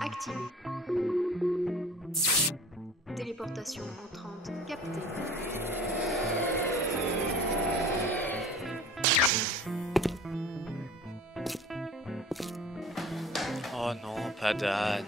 activé. Téléportation entrante captée. Oh non, pas d'âne.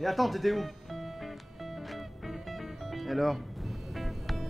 Et attends, t'étais où? Alors?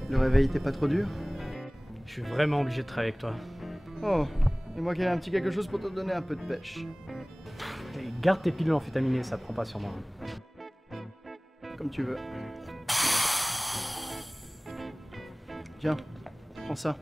Le réveil était pas trop dur? Je suis vraiment obligé de travailler avec toi. Oh, et moi qui ai un petit quelque chose pour te donner un peu de pêche. Et garde tes pilules amphétaminées, ça prend pas sur moi. Comme tu veux. Tiens, prends ça.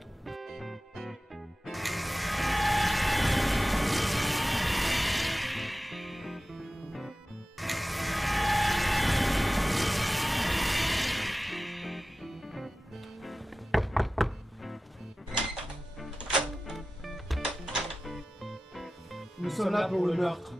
Nous sommes là pour le meurtre.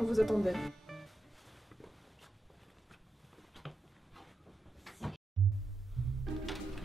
On vous attendait.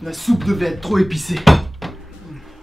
La soupe devait être trop épicée.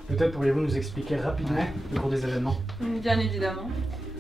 Peut-être pourriez-vous nous expliquer rapidement le cours des événements Bien évidemment.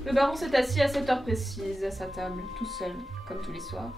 Le baron s'est assis à cette heure précise à sa table, tout seul, comme tous les soirs.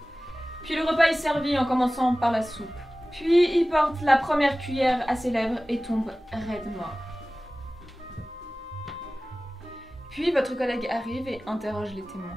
Puis le repas est servi en commençant par la soupe. Puis il porte la première cuillère à ses lèvres et tombe raide mort. Puis votre collègue arrive et interroge les témoins.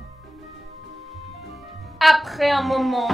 Après un moment,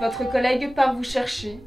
votre collègue part vous chercher.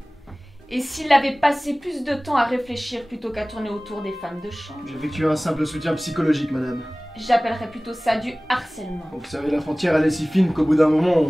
Et s'il avait passé plus de temps à réfléchir plutôt qu'à tourner autour des femmes de chambre, J'ai effectué un simple soutien psychologique, madame. j'appellerais plutôt ça du harcèlement. Vous savez, la frontière, elle est si fine qu'au bout d'un moment, on...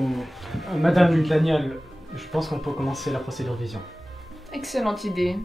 Euh, Madame Daniel, je pense qu'on peut commencer la procédure de vision. Excellente idée.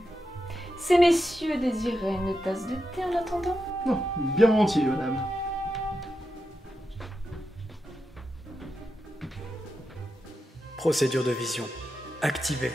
Ces messieurs désiraient une tasse de thé en attendant? Non, bien volontiers, madame. Procédure de vision activée.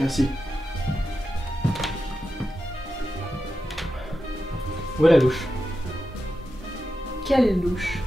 Merci. Où est la louche? Quelle louche?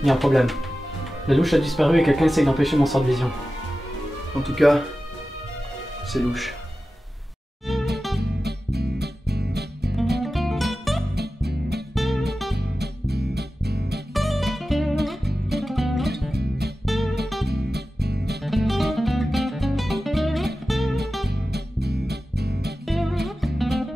Il y a un problème. La louche a disparu et quelqu'un essaye d'empêcher mon sort de vision. En tout cas, c'est louche.